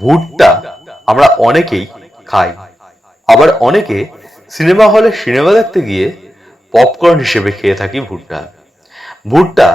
ভুট্টা আমরা অনেকেই খাই। আবার অনেকে সিনেমা হলে সিনেমা দেখতে গিয়ে পপকর্ন হিসেবে খেয়ে থাকি ভুট্টা। ভুট্টা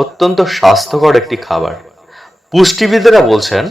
অত্যন্ত স্বাস্থ্যকর একটি খাবার। পুষ্টিবিদেরা বলছেন,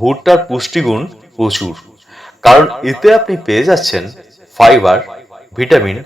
ভুট্টার পুষ্টিগুণ প্রচুর। কারণ এতে আপনি পেয়ে যাচ্ছেন ফাইবার, ভিটামিন,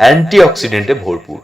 অ্যান্টিঅক্সিডেন্টে ভরপুর।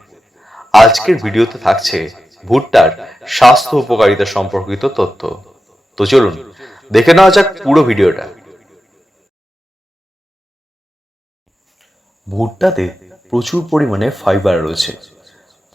আজকের ভিডিওতে থাকছে ভুট্টার স্বাস্থ্য উপকারিতা সম্পর্কিত তথ্য। তো চলুন দেখে নেওয়া যাক পুরো ভিডিওটা। ভুট্টাতে প্রচুর পরিমাণে ফাইবার রয়েছে।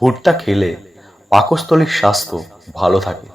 ভুট্টা খেলে পাকস্থলীর স্বাস্থ্য ভালো থাকে।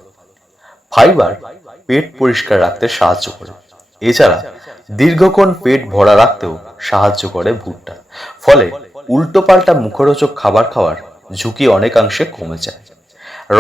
ফাইবার পেট পরিষ্কার রাখতে সাহায্য করে। এছাড়া দীর্ঘক্ষণ পেট ভরা রাখতেও সাহায্য করে ভুট্টা। ফলে উল্টোপাল্টা মুখরোচক খাবার খাওয়ার ঝুঁকি অনেকাংশে কমে যায়।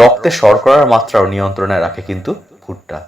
রক্তে শর্করার মাত্রাও নিয়ন্ত্রণে রাখে কিন্তু ভুট্টা।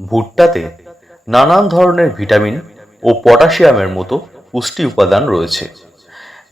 ভুট্টাতে নানান ধরনের ভিটামিন ও পটাশিয়ামের মতো পুষ্টি উপাদান রয়েছে।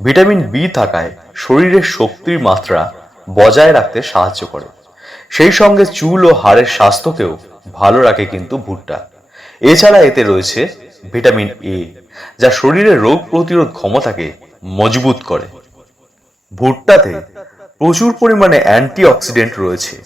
ভিটামিন বি থাকায় শরীরের শক্তির মাত্রা বজায় রাখতে সাহায্য করে। সেই সঙ্গে চুল ও হাড়ের স্বাস্থ্যকেও ভালো রাখে কিন্তু ভুট্টা। এছাড়া এতে রয়েছে ভিটামিন এ যা শরীরের রোগ প্রতিরোধ ক্ষমতাকে মজবুত করে। ভুট্টাতে প্রচুর পরিমাণে অ্যান্টিঅক্সিডেন্ট রয়েছে,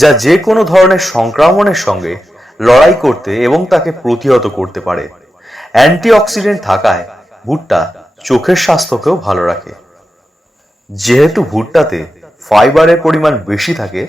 যা যে কোনো ধরনের সংক্রমণের সঙ্গে লড়াই করতে এবং তাকে প্রতিহত করতে পারে। অ্যান্টিঅক্সিডেন্ট থাকায় ভুট্টা চোখের স্বাস্থ্যকেও ভালো রাখে। যেহেতু ভুট্টাতে ফাইবারের পরিমাণ বেশি থাকে,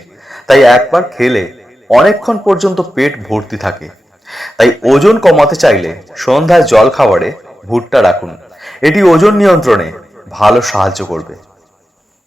তাই একবার খেলে অনেকক্ষণ পর্যন্ত পেট ভর্তি থাকে। তাই ওজন কমাতে চাইলে সন্ধ্যায় জল খাবারে ভুট্টা রাখুন। এটি ওজন নিয়ন্ত্রণে ভালো সাহায্য করবে।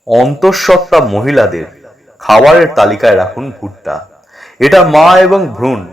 অন্তঃসত্ত্বা মহিলাদের খাবারের তালিকায় রাখুন ভুট্টা। এটা মা এবং ভ্রূণ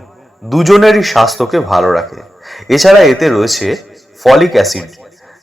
দুজনেরই স্বাস্থ্যকে ভালো রাখে। এছাড়া এতে রয়েছে ফলিক অ্যাসিড,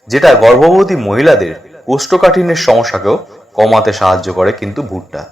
যেটা গর্ভবতী মহিলাদের কোষ্ঠকাঠিন্যের সমস্যাকেও কমাতে সাহায্য করে কিন্তু ভুট্টা।